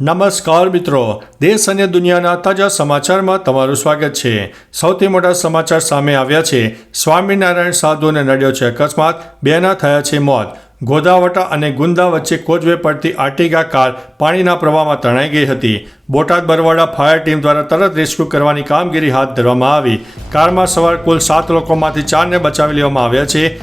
નમસ્કાર મિત્રો. દેશ અને દુનિયાના તાજા સમાચારમાં તમારું સ્વાગત છે. સૌથી મોટા સમાચાર સામે આવ્યા છે. સ્વામિનારાયણ સાધુને નડ્યો છે. અકસ્માત બેના થયા છે મોત. ગોદાવટા અને ગુંદા વચ્ચે કોચવે પડતી આર્ટિગા કાર પાણીના પ્રવાહમાં તણાઈ ગઈ હતી. બોટાદ બરવાડા ફાયર ટીમ દ્વારા તરત રેસ્ક્યુ કરવાની કામગીરી હાથ ધરવામાં આવી. કારમાં સવાર કુલ સાત લોકોમાંથી ચારને બચાવી લેવામાં આવ્યા છે.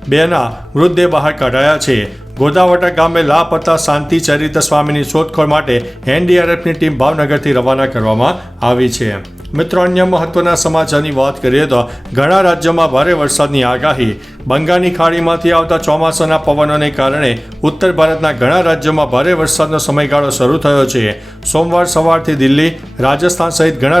બેના મૃતદેહ બહાર કઢાયા છે. ગોદાવટા ગામે લાપતા શાંતિ ચરિત્ર સ્વામીની શોધખોળ માટે એનડીઆરએફની ટીમ ભાવનગરથી રવાના કરવામાં આવી છે. મિત્રો, અન્ય મહત્વના સમાચારની વાત કરીએ તો ઘણા રાજ્યોમાં ભારે વરસાદની આગાહી. બંગાળની ખાડીમાંથી આવતા ચોમાસાના પવનોને કારણે ઉત્તર ભારતના ઘણા રાજ્યોમાં ભારે વરસાદનો સમયગાળો શરૂ થયો છે. સોમવાર સવારથી દિલ્હી, રાજસ્થાન સહિત ઘણા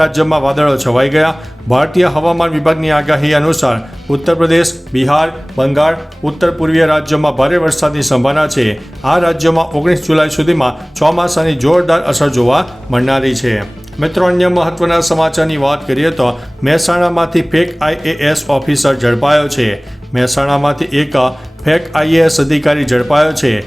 રાજ્યોમાં વાદળો છવાઈ ગયા. ભારતીય હવામાન વિભાગની આગાહી અનુસાર ઉત્તર પ્રદેશ, બિહાર, બંગાળ, ઉત્તર પૂર્વીય રાજ્યોમાં ભારે વરસાદની સંભાવના છે. આ રાજ્યોમાં ઓગણીસ જુલાઈ સુધીમાં ચોમાસાની જોરદાર અસર જોવા મળનારી છે. મિત્રો, અન્ય મહત્વના સમાચારની વાત કરીએ તો મહેસાણામાંથી ફેક આઈએએસ ઓફિસર ઝડપાયો છે. મહેસાણામાંથી એક ફેક આઈએએસ અધિકારી ઝડપાયો છે.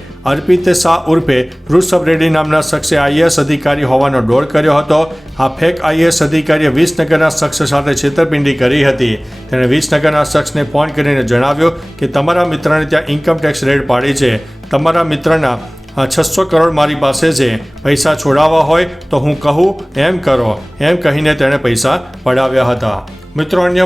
અર્પિત શાહ ઉર્ફે વૃષભ રેડ્ડી નામના શખ્સે આઈએએસ અધિકારી હોવાનો ડોળ કર્યો હતો. આ ફેક આઈએએસ અધિકારીએ વિસનગરના શખ્સ સાથે છેતરપિંડી કરી હતી. તેણે વિસનગરના શખ્સને ફોન કરીને જણાવ્યું કે, તમારા મિત્રને ત્યાં ઇન્કમ ટેક્સ રેડ પાડી છે. તમારા મિત્રના છસો કરોડ મારી પાસે છે. પૈસા છોડાવવા હોય તો હું કહું, એમ કરો. એમ કહીને તેણે પૈસા પડાવ્યા હતા. મિત્રો, અન્ય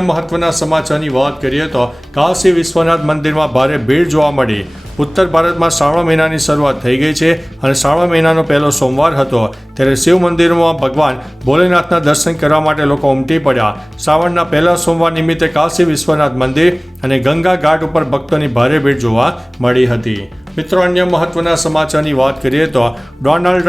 મહત્વના સમાચારની વાત કરીએ તો કાશી વિશ્વનાથ મંદિરમાં ભારે ભીડ જોવા મળી. ઉત્તર ભારતમાં શ્રાવણ મહિનાની શરૂઆત થઈ ગઈ છે અને શ્રાવણ મહિનાનો પહેલો સોમવાર હતો. ત્યારે શિવ મંદિરોમાં ભગવાન ભોલેનાથના દર્શન કરવા માટે લોકો ઉમટી પડ્યા. શ્રાવણના પહેલા સોમવાર નિમિત્તે કાશી વિશ્વનાથ મંદિર અને ગંગા ઘાટ ઉપર ભક્તોની ભારે ભીડ જોવા મળી હતી. મિત્રો, અન્ય મહત્વના સમાચારની વાત કરીએ તો ડોનાલ્ડ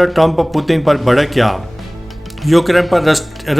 ટ્રમ્પ પુતિન પર ભડક્યા. યુક્રેન પર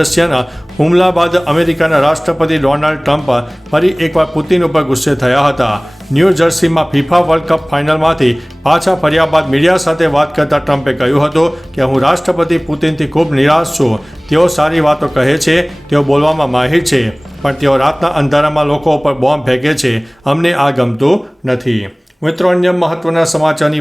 રશિયાના હુમલા બાદ અમેરિકાના રાષ્ટ્રપતિ ડોનાલ્ડ ટ્રમ્પ ફરી એકવાર પુતિન ઉપર ગુસ્સે થયા હતા. ન્યૂ જર્સીમાં ફિફા વર્લ્ડ કપ ફાઇનલમાંથી પાછા ફર્યા બાદ મીડિયા સાથે વાત કરતા ટ્રમ્પે કહ્યું હતું કે, હું રાષ્ટ્રપતિ પુતિનથી ખૂબ નિરાશ છું. તેઓ સારી વાતો કહે છે, તેઓ બોલવામાં માહિર છે, પણ તેઓ રાતના અંધારામાં લોકો ઉપર બોમ્બ ફેંકે છે. અમને આ ગમતું નથી. મિત્રો, અન્ય મહત્વના સમાચારની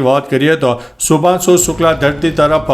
વાત કરીએ તો શુભાંશુ શુક્લા ધરતી તરફ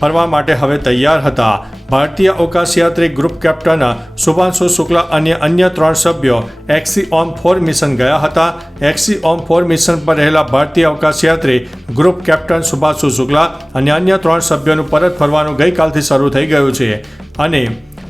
ફરવા માટે હવે તૈયાર હતા. ભારતીય અવકાશયાત્રી ગ્રુપ કેપ્ટન શુભાંશુ શુક્લા અને અન્ય ત્રણ સભ્યો એક્સી ઓમ ફોર મિશન ગયા હતા. એક્સી ઓમ ફોર મિશન પર રહેલા ભારતીય અવકાશયાત્રી ગ્રુપ કેપ્ટન શુભાંશુ શુક્લા અને અન્ય ત્રણ સભ્યોનું પરત ફરવાનું ગઈકાલથી શરૂ થઈ ગયું છે. અને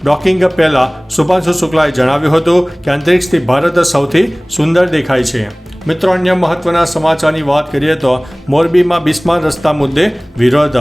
ડોકિંગ પહેલાં શુભાંશુ શુક્લાએ જણાવ્યું હતું કે અંતરિક્ષથી ભારત સૌથી સુંદર દેખાય છે. મિત્રો, અન્ય મહત્વના સમાચારની વાત કરીએ તો મોરબીમાં બિસ્માર રસ્તા મુદ્દે વિરોધ.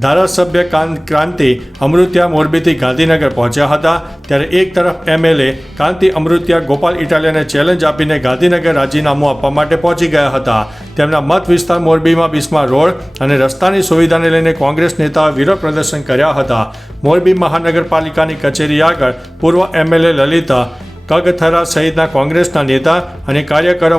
ધારાસભ્ય ક્રાંતિ અમૃત્યા મોરબીથી ગાંધીનગર પહોંચ્યા હતા. ત્યારે એક તરફ એમએલએ ક્રાંતિ અમૃત્યા ગોપાલ ઇટાલિયાને ચેલેન્જ આપીને ગાંધીનગર રાજીનામું આપવા માટે પહોંચી ગયા હતા. તેમના મત વિસ્તાર મોરબીમાં બિસ્માર રોડ અને રસ્તાની સુવિધાને લઈને કોંગ્રેસ નેતાઓ વિરોધ પ્રદર્શન કર્યા હતા. મોરબી મહાનગરપાલિકાની કચેરી આગળ પૂર્વ એમએલએ લલિતા કગથરા સહિતના કોંગ્રેસના નેતા અને કાર્યકરો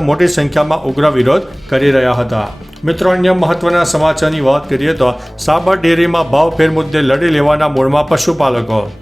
મોટી સંખ્યામાં ઉગ્ર વિરોધ કરી રહ્યા હતા. મિત્રો, અન્ય મહત્વના સમાચારની વાત કરીએ તો સાબર ડેરીમાં ભાવફેર મુદ્દે લડી લેવાના મૂળમાં પશુપાલકો.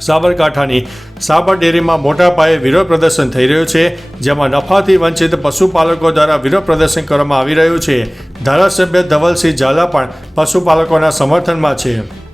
સાબરકાંઠાની સાબર ડેરીમાં મોટા પાયે વિરોધ પ્રદર્શન થઈ રહ્યું છે, જેમાં નફાથી વંચિત પશુપાલકો દ્વારા વિરોધ પ્રદર્શન કરવામાં આવી રહ્યું છે. ધારાસભ્ય ધવલસિંહ ઝાલા પણ પશુપાલકોના સમર્થનમાં છે.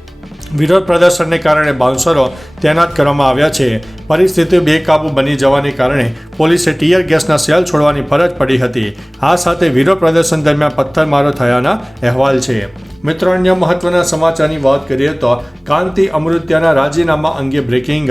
વિરોધ પ્રદર્શનને કારણે બાઉન્સરો તૈનાત કરવામાં આવ્યા છે. પરિસ્થિતિ બેકાબૂ બની જવાને કારણે પોલીસે ટીયર ગેસના સેલ છોડવાની ફરજ પડી હતી. આ સાથે વિરોધ પ્રદર્શન દરમિયાન પથ્થરમારો થયાના અહેવાલ છે. મિત્રો, અન્ય મહત્વના સમાચારની વાત કરીએ તો કાંતિ અમૃત્યાના રાજીનામા અંગે બ્રેકિંગ.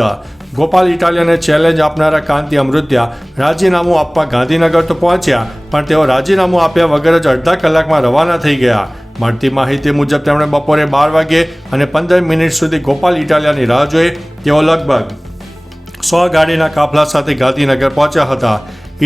ગોપાલ ઇટાલિયાને ચેલેન્જ આપનારા કાંતિ અમૃત્યા રાજીનામું આપવા ગાંધીનગર તો પહોંચ્યા, પણ તેઓ રાજીનામું આપ્યા વગર જ અડધા કલાકમાં રવાના થઈ ગયા. મળતી માહિતી મુજબ તેમણે બપોરે બાર વાગ્યે અને પંદર મિનિટ સુધી ગોપાલ ઇટાલિયાની રાહ જોઈ. તેઓ લગભગ સો ગાડીના કાફલા સાથે ગાંધીનગર પહોંચ્યા હતા.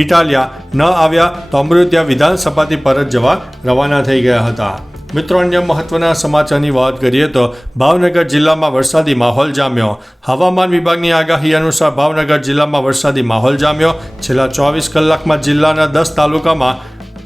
ઇટાલિયા ન આવ્યા તો અમૃત્યા વિધાનસભાથી પરત જવા રવાના થઈ ગયા હતા. મિત્રો, અન્ય મહત્વના સમાચારની વાત કરીએ તો ભાવનગર જિલ્લામાં વરસાદી માહોલ જામ્યો. હવામાન વિભાગની આગાહી અનુસાર ભાવનગર જિલ્લામાં વરસાદી માહોલ જામ્યો. છેલ્લા ચોવીસ કલાકમાં જિલ્લાના દસ તાલુકામાં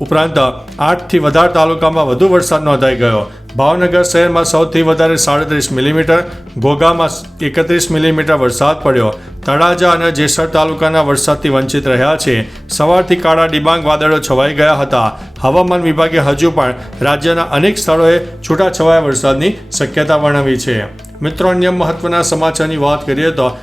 ઉપરાંત આઠથી વધારે તાલુકામાં વધુ વરસાદ નોંધાઈ ગયો. ભાવનગર શહેરમાં સૌથી વધારે સાડત્રીસ મિલીમીટર ઘોઘામાં એકત્રીસ મિલીમીટર વરસાદ પડ્યો. તળાજા અને જેસર તાલુકાના વરસાદથી વંચિત રહ્યા છે. સવારથી કાળા ડિબાંગ વાદળો છવાઈ ગયા હતા. હવામાન વિભાગે હજુ પણ રાજ્યના અનેક સ્થળોએ છૂટાછવાયા વરસાદની શક્યતા વર્ણવી છે. મિત્રો, અન્ય મહત્વના સમાચારની વાત કરીએ તો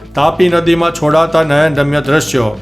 તાપી નદીમાં છોડાતા નયનરમ્ય દ્રશ્યો.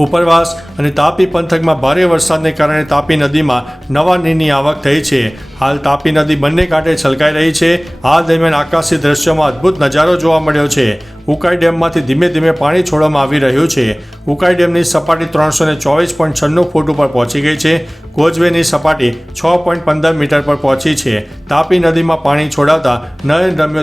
ઉપરવાસ અને તાપી પંથકમાં ભારે વરસાદને કારણે તાપી નદીમાં નવા નીરની આવક થઈ છે. હાલ તાપી નદી બંને કાંઠે છલકાઈ રહી છે. આ દરમિયાન આકાશી દ્રશ્યોમાં અદ્ભુત નજારો જોવા મળ્યો છે. ઉકાઈ ડેમમાંથી ધીમે ધીમે પાણી છોડવામાં આવી રહ્યું છે. ઉકાઈ ડેમની સપાટી ત્રણસો ને ચોવીસ પોઈન્ટ છન્નું ફૂટ ઉપર પહોંચી ગઈ છે. કોઝવેની સપાટી છ પોઈન્ટ પંદર મીટર પર પહોંચી છે. તાપી નદીમાં પાણી છોડાતા નયનરમ્ય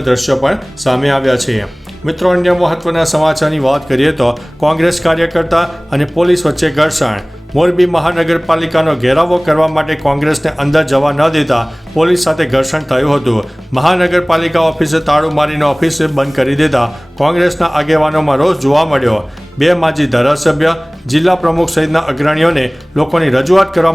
દ્રશ્યો પણ સામે આવ્યા છે. મિત્રો, અન્ય મહત્વના સમાચારની વાત કરીએ તો કોંગ્રેસ કાર્યકર્તા અને પોલીસ વચ્ચે ઘર્ષણ. મોરબી મહાનગરપાલિકાનો ઘેરાવો કરવા માટે કોંગ્રેસને અંદર જવા ન દેતા પોલીસ સાથે ઘર્ષણ થયું હતું. મહાનગરપાલિકા ઓફિસે તાળું મારીને ઓફિસે બંધ કરી દેતા કોંગ્રેસના આગેવાનોમાં રોષ જોવા મળ્યો. બે માજી ધારાસભ્ય, જિલ્લા પ્રમુખ સહિતના અગ્રણીઓને લોકોની રજૂઆત કરવા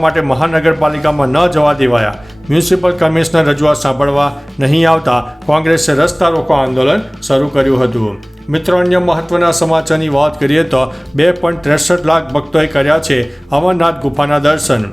માટે મહાનગરપાલિકામાં ન જવા દેવાયા. મ્યુનિસિપલ કમિશનર રજૂઆત સાંભળવા નહીં આવતા કોંગ્રેસે રસ્તા રોકો આંદોલન શરૂ કર્યું હતું. મિત્રો, અન્ય મહત્વના સમાચારની વાત કરીએ તો બે પોઈન્ટ ત્રેસઠ લાખ ભક્તોએ કર્યા છે અમરનાથ ગુફાના દર્શન.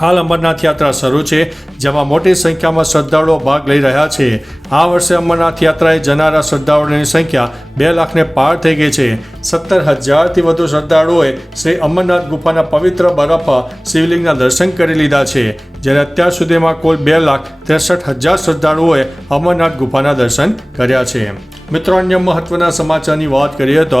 હાલ અમરનાથ યાત્રા શરૂ છે, જેમાં મોટી સંખ્યામાં શ્રદ્ધાળુઓ ભાગ લઈ રહ્યા છે. આ વર્ષે અમરનાથ યાત્રાએ જનારા શ્રદ્ધાળુઓની સંખ્યા બે લાખને પાર થઈ ગઈ છે. સત્તર હજારથી વધુ શ્રદ્ધાળુઓએ શ્રી અમરનાથ ગુફાના પવિત્ર બરફ શિવલિંગના દર્શન કરી લીધા છે, જ્યારે અત્યાર સુધીમાં કુલ બે લાખ ત્રેસઠ હજાર શ્રદ્ધાળુઓએ અમરનાથ ગુફાના દર્શન કર્યા છે. મિત્રો, અન્ય મહત્વના સમાચારની વાત કરીએ તો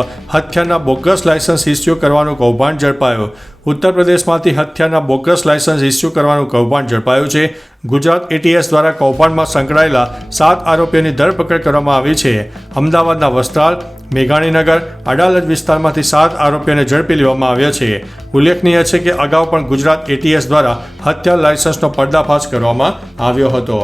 હથિયારના બોગસ લાયસન્સ ઇસ્યુ કરવાનું કૌભાંડ ઝડપાયું. ઉત્તર પ્રદેશમાંથી હથિયારના બોગસ લાયસન્સ ઇસ્યુ કરવાનું કૌભાંડ ઝડપાયું છે. ગુજરાત એટીએસ દ્વારા કૌભાંડમાં સંકળાયેલા સાત આરોપીઓની ધરપકડ કરવામાં આવી છે. અમદાવાદના વસ્ત્રાલ, મેઘાણીનગર, અડાલજ વિસ્તારમાંથી સાત આરોપીઓને ઝડપી લેવામાં આવ્યા છે. ઉલ્લેખનીય છે કે અગાઉ પણ ગુજરાત એટીએસ દ્વારા હથિયાર લાયસન્સનો પર્દાફાશ કરવામાં આવ્યો હતો.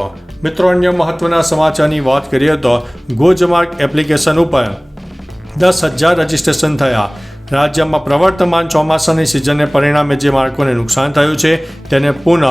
મિત્રો, અન્ય મહત્વના સમાચારની વાત કરીએ તો ગોજમાર્ગ એપ્લિકેશન ઉપર દસ હજાર રજીસ્ટ્રેશન થયા. રાજ્યમાં પ્રવર્તમાન ચોમાસાની સિઝનને પરિણામે જે માર્ગોને નુકસાન થયું છે, તેને પુનઃ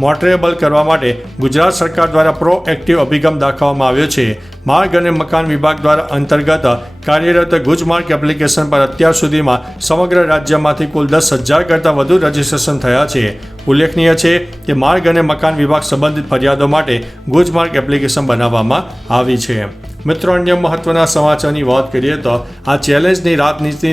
મોટરેબલ કરવા માટે ગુજરાત સરકાર દ્વારા પ્રોએક્ટિવ અભિગમ દાખવવામાં આવ્યો છે. માર્ગ અને મકાન વિભાગ દ્વારા અંતર્ગત કાર્યરત ગુજમાર્ગ એપ્લિકેશન પર અત્યાર સુધીમાં સમગ્ર રાજ્યમાંથી કુલ દસ હજાર કરતાં વધુ રજીસ્ટ્રેશન થયા છે. ઉલ્લેખનીય છે કે માર્ગ અને મકાન વિભાગ સંબંધિત ફરિયાદો માટે ગુજમાર્ગ એપ્લિકેશન બનાવવામાં આવી છે. મિત્રો, અન્ય મહત્વના સમાચારની વાત કરીએ તો આ ચેલેન્જની રાજનીતિ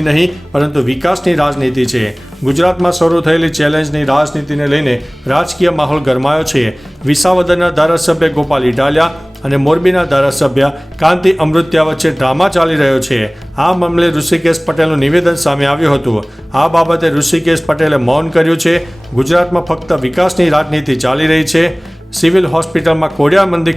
નહીં, પરંતુ વિકાસની રાજનીતિ છે. ગુજરાતમાં શરૂ થયેલી ચેલેન્જની રાજનીતિને લઈને રાજકીય માહોલ ગરમાયો છે. વિસાવદરના ધારાસભ્ય ગોપાલ ઇટાલિયા અને મોરબીના ધારાસભ્ય કાંતિ અમૃત્યા વચ્ચે ડ્રામા ચાલી રહ્યો છે. આ મામલે ઋષિકેશ પટેલનું નિવેદન સામે આવ્યું હતું. આ બાબતે ઋષિકેશ પટેલે મૌન કર્યું છે. ગુજરાતમાં ફક્ત વિકાસની રાજનીતિ ચાલી રહી છે. સિવિલ હોસ્પિટલમાં કોડિયા મંદિર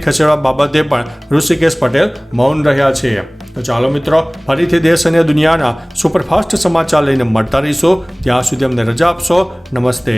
ખસેડવા બાબતે પણ ઋષિકેશ પટેલ મૌન રહ્યા છે. તો ચાલો મિત્રો, ફરીથી દેશ અને દુનિયાના સુપરફાસ્ટ સમાચાર લઈને મળતા રહીશું. ત્યાં સુધી અમને રજા આપશો. નમસ્તે.